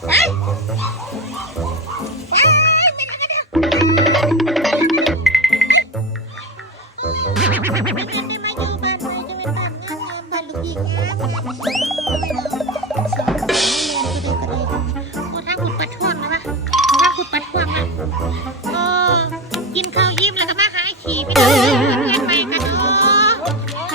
ไป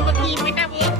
วมาทีไม่น้ำเอง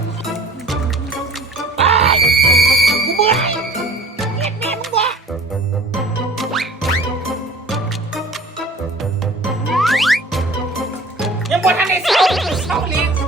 เอ้ยกูเบื่อเล่นแม่มึงบ่ยังบ่ทันได้เศร้าเศร้าเลี้ยง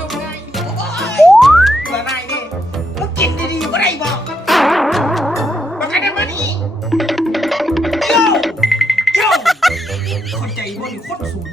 คนใจบ่หรือคนสูง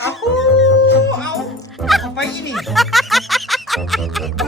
เอาเอาเอาไปอีนี่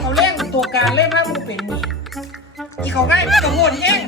เอาเล่นตัวการเล่นนะมึงเป็นนี่อีเขาง่ายมึงกระโดดแห้ง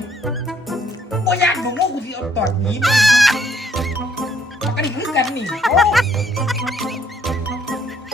บ่ยากบอกว่ากูสิเอาตอดหนีมึงมันกันคือกันนี่โอ้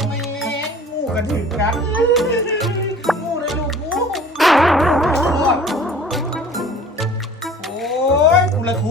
แม่งงูกันถึงกัน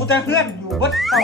แต่เพื่อนอยู่วัดเต่า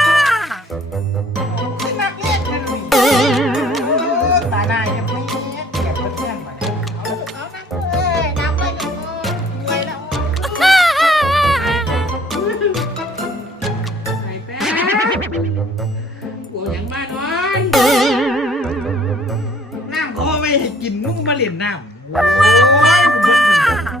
เล่นน้ำโอ้ยผมเบิดมัน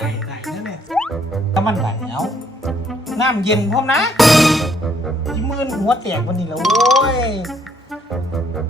ตายตายนั่นแหละถ้ามันไหลเอาน้ำเย็นพร้อมนะที่มืนหัวแตกวันนี้แล้วโอ้ย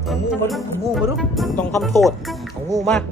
เอางูมาดูเอางูมาดูต้องทำโทษเอางูมาก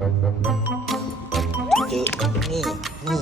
เจอนี่นี่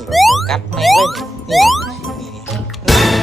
กัดแมงเลยนี่นี่นี่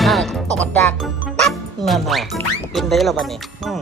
น่าตอดดักปั๊บนั่นน่ะเป็นได้แล้วบัดนี้อืม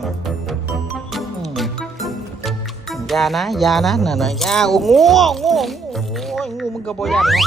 ยานะยานะน่ะน่ะยาโอ้โงูงูงูโอ้ยงูมันก็บ่ยันเนา